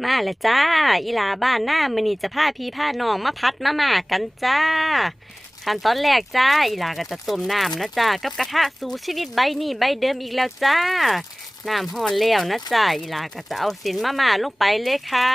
มาแล้วจ้า อีหลาบ้านหน้ามือนีจะพาพี่พาน้องมาพัดมาม่ากันจ้า ขั้นตอนแรกจ้า อีหลาก็จะต้มน้ำนะจ้า กับกระทะสู่ชีวิตใบนี้ใบเดิมอีกแล้วจ้า น้ำห่อนแล้วนะจ้า อีหลาก็จะเอาสินมาม่าลงไปเลยค่ะ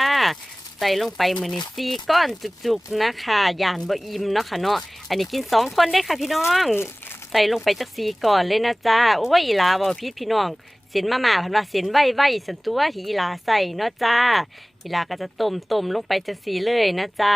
ใส่ลงไปมือนี่สี่ก้อนจุกๆนะคะยานบ่อิ่มเนาะค่ะเนาะ อันนี้กินสองคนได้ค่ะพี่น้อง ใส่ลงไปจักสีก่อนเลยนะจ้า โอ้ยอีหลาบอกพี่พี่น้อง เส้นมาม่าพันว่าเส้นไว้ไว้สันตัวที่อีลาใส่เนาะจ้าอีลาก็จะต้มต้มลงไปจังสีเลยนะจ้า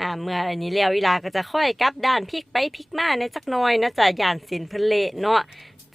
อ่าเมื่ออันนี้แล้วอีลาก็จะค่อยกลับด้านพลิกไปพลิกมาในจักน่อยนะจ้าย่านเส้นเพนเละเนาะ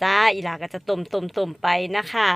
จ้าอีลาก็จะต้มต้มต้มไปนะคะ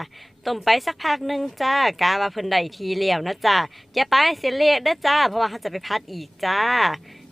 ต้มไปสักพักหนึ่งจ้ากาว่าเพิ่นได้ทีแล้วนะจ้าอย่าไปเส้นเละเด้อจ้า เพราะว่าเขาจะไปพัดอีกจ้า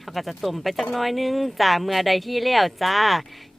เขาก็จะต้มไปจักน้อยหนึงจ้าเมื่อใดที่แล้วจ้า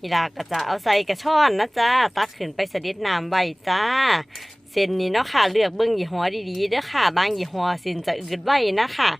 อีลาก็จะเอาใส่กระชอนนะจ้าตักขึ้นไปสด็จน้ำไว้จ้า เส้นนี้เนาะค่ะเลือกเบิ้องยี่ห้อดีๆเด้อค่ะบางยี่ห้อเส้นจะอืดไว้นะคะ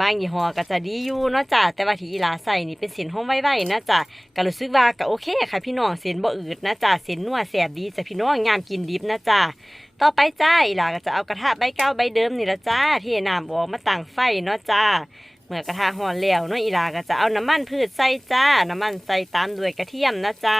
บางยี่ห้อก็จะดีอยู่เนาะจ้าแต่ว่าที่อีลาใส่นี่เป็นเส้นห้องไว้ๆนะจ้าก็รู้สึกว่าก็โอเคค่ะ พี่น้องเส้นบ่อืดนะจ้าเส้นนัวแสบดีจ้ะพี่น้องยามกินดิบนะจ้าต่อไปจ้าอีลาก็จะเอากระทะใบเก้าใบเดิมนี่ละจ้าเทน้ำออกมาตั้งไฟเนาะจ้า เมื่อกระทะห่อนแล้วเนาะอีหลาก็จะเอาน้ำมันพืชใส่จ้า น้ำมันใส่ตามด้วยกระเทียมนะจ้า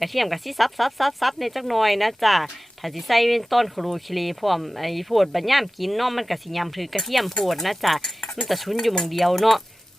กระเทียมกับสิซับซับซับซับในจักหน่อยนะจ้าถ้าสิใส่เป็นต้นครูคิเลพร้อมไอ้โพดบัญญามกินเนาะมันก็สิยำถือกระเทียมโพดนะจ้ามันจะชุนอยู่มองเดียวเนาะ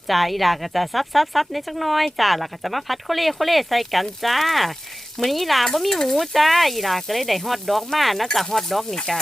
จ้าอีหลาก็จะซับซับซับในจักหน่อยจ้าแล้วก็จะมาพัดโคเล่โคเล่ใส่กันจ้ามื้อนี้อีหลาบ่มีหมูจ้าอีหลาก็เลยได้ฮอทดอกมานะจ้าฮอทดอกนี่ก็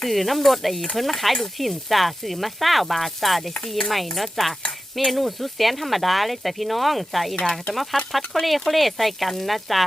ซื้อน้ำรถไอ้เพิ่นมาขายลูกชิ้นจ้าซื้อมาเศร้าบาทจ้าได้ซีใหม่เนาะจ้าเมนูสุดแสนธรรมดาเลยจ้ะพี่น้องจ้าอีดาก็จะมาพัดพัดโคเล่โคเล่ใส่กันนะจ้า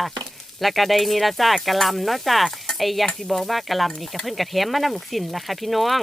แล้วก็ได้นี่ละจ้ากะลำเนาะจ้าไอ้อยากสิบอกว่ากะลำนี่กะเพิ่นกะแถมมาน้ำลูกสิ้นละค่ะพี่น้อง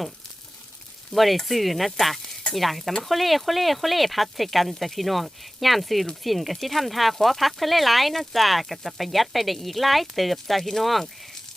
บ่ได้ซื้อนะจ้าอีดาก็จะมาโคเล่โคเล่โคเล่พัดใส่กันจ้ะพี่น้องย่ามซื้อลูกสิ้นก็สิทำทาขอพักเพิ่นหลายๆนาะจ้าก็จะประหยัดไปได้อีกหลายเติบจ้ะพี่น้อง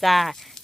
จ้า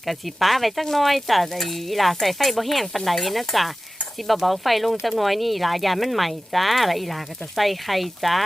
กะสิป้าไว้จักหน้อยจ้าไอ้อีหลาใส่ไฟบ่แห้งปานใดนะจ้าสิเบาๆไฟลงจักหน่อยนี่หลายานมันใหม่จ้าแล้วอีหลาก็จะใส่ไข่จ้า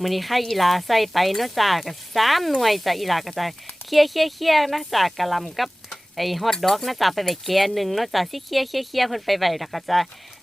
มื้อนี้ไข่อีหลาใส่ไปเนาะจ้าก็สามหน่วยจ้าอีหลาก็จะเคี่ยเคี่ยเคี่ยนะจ้ากะลำกับไอ้ฮอทดอกนะจ้าไปไว้แกนหนึ่งเนาะจ้าสิเคี่ยเคี่ยเคี่ยเพิ่นไปไว้แล้วก็จะ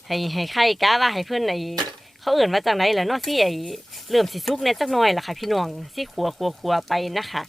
ให้ให้ไข่กะว่าให้เพิ่นไอ้ เขาเอื่นว่าจังไหนล่ะเนาะสิไอ้เริ่มสิสุกเนี่ยจักหน่อยล่ะค่ะพี่น้องสิขัวขัวขัวไปนะคะ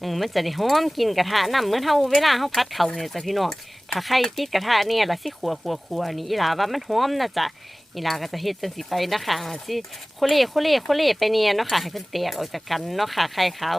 อืมมันจะได้หอมกินกระทะน้ำเมื่อนเฮาเวลาเฮาพัดเขาเนี่ยจ้ะพี่น้องถ้าไข่ติดกระทะเนี่ยล่ะสิขัวขัวขัวนี่อีหลาว่ามันหอมนะจ๊ะอีหลาก็จะเฮ็ดจังสิไปนะคะสิโคเล่โคเล่โคเล่ไปเนี่ยเนาะค่ะให้เพิ่นแตกออกจากกันเนาะค่ะไข่ขา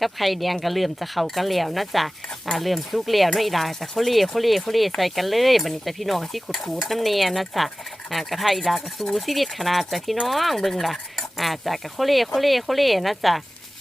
กับไข่แดงก็เริ่มจะเข้ากันแล้วนะจ๊ะอ่าเริ่มสุกแล้วเนาะอีหลาจะโคเล่โคเล่โคเล่ใส่กันเลยบัดนี้จ้ะพี่น้องสิขูดๆน้ำเนียนะจ๊ะ อ่ากระทะอีหลาก็สู้ชีวิตขนาดจ้ะพี่น้องเบิ่งล่ะอ่าจ้ะกับโคเล่โคเล่โคเล่นะจ๊ะ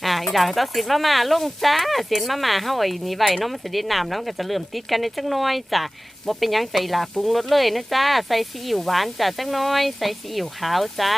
อ่าอีหลาก็จะเอาสินมามาลงจ้าเส้นมามาเฮาไว้นี่ไว้เนาะมันสิได้น้ำแล้วมันก็จะเริ่มติดกันในจักหน้อยจ้ะบ่เป็นหยังใจหลาปรุงรสเลยนะจ้าใส่ซีอิ๊วหวานจ้ะจักหน้อย ใส่ซีอิ๊วขาวจ้า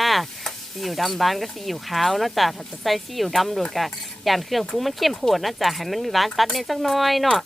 ซีอิ๊วดำหวานก็ซีอิ๊วขาวเนาะจ้ะถ้าจะใส่ซีอิ๊วดำโดยก็ย่านเครื่องปรุงมันเข้มโพดนะจ้ะให้มันมีหวานตัดในจักหน้อยเนาะ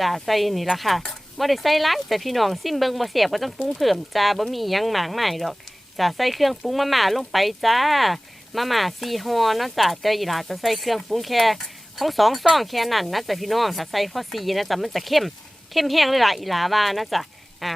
จ้าใส่นี่ละค่ะ บ่ได้ใส่หลายแต่พี่น้องซิมเบิงบ่แซ่บก็ต้องปรุงเพิ่มจ้าบ่มียังหมากหมายดอกจ้าใส่เครื่องปรุงมาม่าลงไปจ้ามาม่าซีฮอเนาะจ้ะแต่อีหลาจะใส่เครื่องปรุงแค่ของสองซองแค่นั้นนะจ๊ะพี่น้องถ้าใส่ข้อซีนะจ๊ะมันจะเข้มเข้มแห้งเลยล่ะอีหลาว่านะจ๊ะอ่า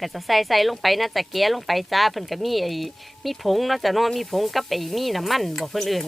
ก็จะใส่ใส่ลงไปนะจะแกะลงไปจ้าเพิ่นก็มีไอ้มีผงเนาะจ้ะเนาะมีผงกับไอ้มีน้ำมันบอกเพิ่นอื่น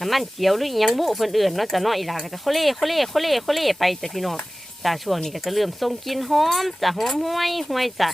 น้ำมันเจียวหรือยังบุเพิ่นอื่นเนาะจ้ะเนาะอีหลาก็จะโคเล่โคเล่โคเล่โคเล่ไปจ้ะพี่น้อง จ้าช่วงนี้ก็จะเริ่มส่งกินหอมจ้ะหอมห้วยห้วยจ้ะ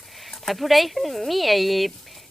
ถ้าผู้ใดมีไอ้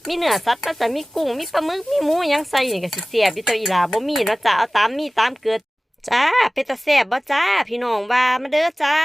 มีเนื้อสัตว์ก็จะมีกุ้งมีปลาหมึกมีหมูยังใส่นี่ก็สิเสียบอยู่ตัวอีลาบ่มีเนาะจ้าเอาตามมีตามเกิดจ้าเป็นตาแซ่บบ่จ้าพี่น้องว่ามาเด้อจ้า